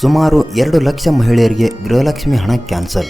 ಸುಮಾರು ಎರಡು ಲಕ್ಷ ಮಹಿಳೆಯರಿಗೆ ಗೃಹಲಕ್ಷ್ಮಿ ಹಣ ಕ್ಯಾನ್ಸಲ್.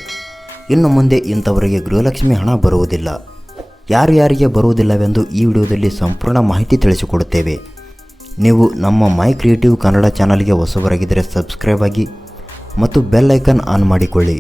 ಇನ್ನು ಮುಂದೆ ಇಂಥವರಿಗೆ ಗೃಹಲಕ್ಷ್ಮಿ ಹಣ ಬರುವುದಿಲ್ಲ. ಯಾರು ಯಾರಿಗೆ ಬರುವುದಿಲ್ಲವೆಂದು ಈ ವಿಡಿಯೋದಲ್ಲಿ ಸಂಪೂರ್ಣ ಮಾಹಿತಿ ತಿಳಿಸಿಕೊಡುತ್ತೇವೆ. ನೀವು ನಮ್ಮ ಮೈ ಕ್ರಿಯೇಟಿವ್ ಕನ್ನಡ ಚಾನಲ್ಗೆ ಹೊಸಬರಾಗಿದ್ದರೆ ಸಬ್ಸ್ಕ್ರೈಬ್ ಆಗಿ ಮತ್ತು ಬೆಲ್ ಐಕನ್ ಆನ್ ಮಾಡಿಕೊಳ್ಳಿ.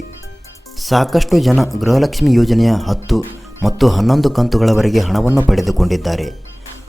ಸಾಕಷ್ಟು ಜನ ಗೃಹಲಕ್ಷ್ಮಿ ಯೋಜನೆಯ ಹತ್ತು ಮತ್ತು ಹನ್ನೊಂದು ಕಂತುಗಳವರೆಗೆ ಹಣವನ್ನು ಪಡೆದುಕೊಂಡಿದ್ದಾರೆ.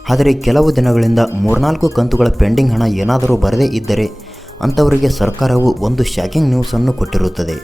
ಆದರೆ ಕೆಲವು ದಿನಗಳಿಂದ ಮೂರ್ನಾಲ್ಕು ಕಂತುಗಳ ಪೆಂಡಿಂಗ್ ಹಣ ಏನಾದರೂ ಬರದೇ ಇದ್ದರೆ ಅಂಥವರಿಗೆ ಸರ್ಕಾರವು ಒಂದು ಶಾಕಿಂಗ್ ನ್ಯೂಸನ್ನು ಕೊಟ್ಟಿರುತ್ತದೆ.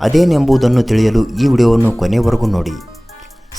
ಅದೇನೆಂಬುದನ್ನು ತಿಳಿಯಲು ಈ ವಿಡಿಯೋವನ್ನು ಕೊನೆಯವರೆಗೂ ನೋಡಿ.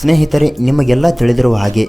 ಸ್ನೇಹಿತರೆ, ನಿಮಗೆಲ್ಲ ತಿಳಿದಿರುವ ಹಾಗೆ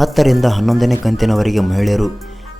ಹತ್ತರಿಂದ ಹನ್ನೊಂದನೇ ಕಂತಿನವರೆಗೆ ಮಹಿಳೆಯರು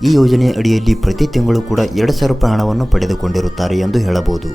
ಈ ಯೋಜನೆಯ ಅಡಿಯಲ್ಲಿ ಪ್ರತಿ ತಿಂಗಳು ಕೂಡ ಎರಡು ಸಾವಿರ ರೂಪಾಯಿ ಹಣವನ್ನು ಪಡೆದುಕೊಂಡಿರುತ್ತಾರೆ ಎಂದು ಹೇಳಬಹುದು.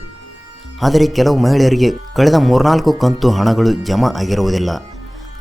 ಆದರೆ ಕೆಲವು ಮಹಿಳೆಯರಿಗೆ ಕಳೆದ ಮೂರ್ನಾಲ್ಕು ಕಂತು ಹಣಗಳು ಜಮಾ ಆಗಿರುವುದಿಲ್ಲ.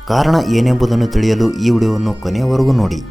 ಕಾರಣ ಏನೆಂಬುದನ್ನು ತಿಳಿಯಲು ಈ ವಿಡಿಯೋವನ್ನು ಕೊನೆಯವರೆಗೂ ನೋಡಿ.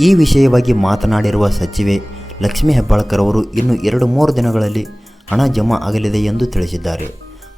ಈ ವಿಷಯವಾಗಿ ಮಾತನಾಡಿರುವ ಸಚಿವೆ ಲಕ್ಷ್ಮೀ ಹೆಬ್ಬಾಳ್ಕರ್ ಅವರು ಇನ್ನು ಎರಡು ಮೂರು ದಿನಗಳಲ್ಲಿ ಹಣ ಜಮಾ ಆಗಲಿದೆ ಎಂದು ತಿಳಿಸಿದ್ದಾರೆ.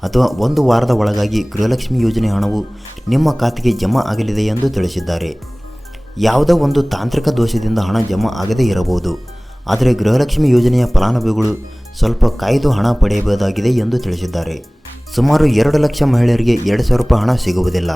ಅಥವಾ ಒಂದು ವಾರದ ಒಳಗಾಗಿ ಗೃಹಲಕ್ಷ್ಮಿ ಯೋಜನೆ ಹಣವು ನಿಮ್ಮ ಖಾತೆಗೆ ಜಮಾ ಆಗಲಿದೆ ಎಂದು ತಿಳಿಸಿದ್ದಾರೆ. ಯಾವುದೋ ಒಂದು ತಾಂತ್ರಿಕ ದೋಷದಿಂದ ಹಣ ಜಮಾ ಆಗದೇ ಇರಬಹುದು. ಆದರೆ ಗೃಹಲಕ್ಷ್ಮಿ ಯೋಜನೆಯ ಫಲಾನುಭವಿಗಳು ಸ್ವಲ್ಪ ಕಾಯ್ದು ಹಣ ಪಡೆಯಬಹುದಾಗಿದೆ ಎಂದು ತಿಳಿಸಿದ್ದಾರೆ. ಸುಮಾರು ಎರಡು ಲಕ್ಷ ಮಹಿಳೆಯರಿಗೆ ಎರಡು ಸಾವಿರ ರೂಪಾಯಿ ಹಣ ಸಿಗುವುದಿಲ್ಲ.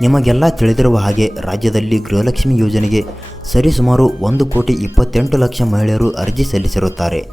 ನಿಮಗೆಲ್ಲ ತಿಳಿದಿರುವ ಹಾಗೆ ರಾಜ್ಯದಲ್ಲಿ ಗೃಹಲಕ್ಷ್ಮಿ ಯೋಜನೆಗೆ ಸರಿಸುಮಾರು ಒಂದು ಕೋಟಿ ಇಪ್ಪತ್ತೆಂಟು ಲಕ್ಷ ಮಹಿಳೆಯರು ಅರ್ಜಿ ಸಲ್ಲಿಸಿರುತ್ತಾರೆ.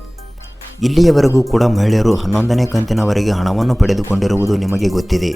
ಇಲ್ಲಿಯವರೆಗೂ ಕೂಡ ಮಹಿಳೆಯರು ಹನ್ನೊಂದನೇ ಕಂತಿನವರೆಗೆ ಹಣವನ್ನು ಪಡೆದುಕೊಂಡಿರುವುದು ನಿಮಗೆ ಗೊತ್ತಿದೆ.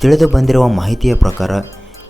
ತಿಳಿದು ಬಂದಿರುವ ಮಾಹಿತಿಯ ಪ್ರಕಾರ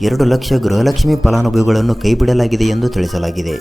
ಎರಡು ಲಕ್ಷ ಗೃಹಲಕ್ಷ್ಮಿ ಫಲಾನುಭವಿಗಳನ್ನು ಕೈಬಿಡಲಾಗಿದೆ ಎಂದು ತಿಳಿಸಲಾಗಿದೆ.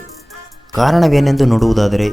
ಕಾರಣವೇನೆಂದು ನೋಡುವುದಾದರೆ,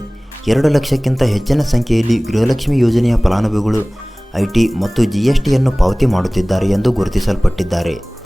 ಎರಡು ಲಕ್ಷಕ್ಕಿಂತ ಹೆಚ್ಚಿನ ಸಂಖ್ಯೆಯಲ್ಲಿ ಗೃಹಲಕ್ಷ್ಮಿ ಯೋಜನೆಯ ಫಲಾನುಭವಿಗಳು ಐಟಿ ಮತ್ತು ಜಿಎಸ್ಟಿಯನ್ನು ಎಸ್ ಟಿಯನ್ನು ಪಾವತಿ ಮಾಡುತ್ತಿದ್ದಾರೆ ಎಂದು ಗುರುತಿಸಲ್ಪಟ್ಟಿದ್ದಾರೆ.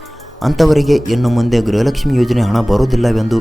ಅಂಥವರಿಗೆ ಇನ್ನು ಮುಂದೆ ಗೃಹಲಕ್ಷ್ಮಿ ಯೋಜನೆ ಹಣ ಬರುವುದಿಲ್ಲವೆಂದು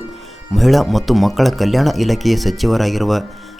ಮಹಿಳಾ ಮತ್ತು ಮಕ್ಕಳ ಕಲ್ಯಾಣ ಇಲಾಖೆಯ ಸಚಿವರಾಗಿರುವ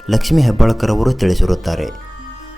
ಲಕ್ಷ್ಮಿ ಹೆಬ್ಬಾಳ್ಕರ್ ಅವರು ತಿಳಿಸಿರುತ್ತಾರೆ.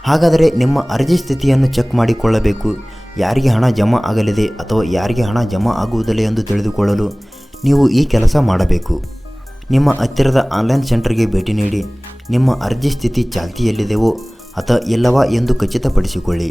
ಹಾಗಾದರೆ ನಿಮ್ಮ ಅರ್ಜಿ ಸ್ಥಿತಿಯನ್ನು ಚೆಕ್ ಮಾಡಿಕೊಳ್ಳಬೇಕು. ಯಾರಿಗೆ ಹಣ ಜಮಾ ಆಗಲಿದೆ ಅಥವಾ ಯಾರಿಗೆ ಹಣ ಜಮಾ ಆಗುವುದಿಲ್ಲ ಎಂದು ತಿಳಿದುಕೊಳ್ಳಲು ನೀವು ಈ ಕೆಲಸ ಮಾಡಬೇಕು. ನಿಮ್ಮ ಹತ್ತಿರದ ಆನ್ಲೈನ್ ಸೆಂಟರ್ಗೆ ಭೇಟಿ ನೀಡಿ. ನಿಮ್ಮ ಅರ್ಜಿ ಸ್ಥಿತಿ ಚಾಲ್ತಿಯಲ್ಲಿದೆವೋ ಅಥವಾ ಇಲ್ಲವಾ ಎಂದು ಖಚಿತಪಡಿಸಿಕೊಳ್ಳಿ.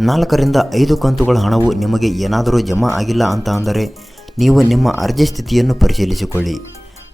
ನಾಲ್ಕರಿಂದ ಐದು ಕಂತುಗಳ ಹಣವು ನಿಮಗೆ ಏನಾದರೂ ಜಮಾ ಆಗಿಲ್ಲ ಅಂತ ಅಂದರೆ ನೀವು ನಿಮ್ಮ ಅರ್ಜಿ ಸ್ಥಿತಿಯನ್ನು ಪರಿಶೀಲಿಸಿಕೊಳ್ಳಿ.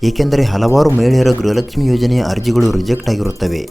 ಏಕೆಂದರೆ ಹಲವಾರು ಮಹಿಳೆಯರ ಗೃಹಲಕ್ಷ್ಮಿ ಯೋಜನೆಯ ಅರ್ಜಿಗಳು ರಿಜೆಕ್ಟ್ ಆಗಿರುತ್ತವೆ.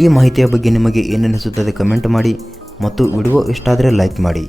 ಈ ಮಾಹಿತಿಯ ಬಗ್ಗೆ ನಿಮಗೆ ಏನೆನಿಸುತ್ತದೆ ಕಮೆಂಟ್ ಮಾಡಿ ಮತ್ತು ವಿಡಿಯೋ ಇಷ್ಟ ಆದರೆ ಲೈಕ್ ಮಾಡಿ.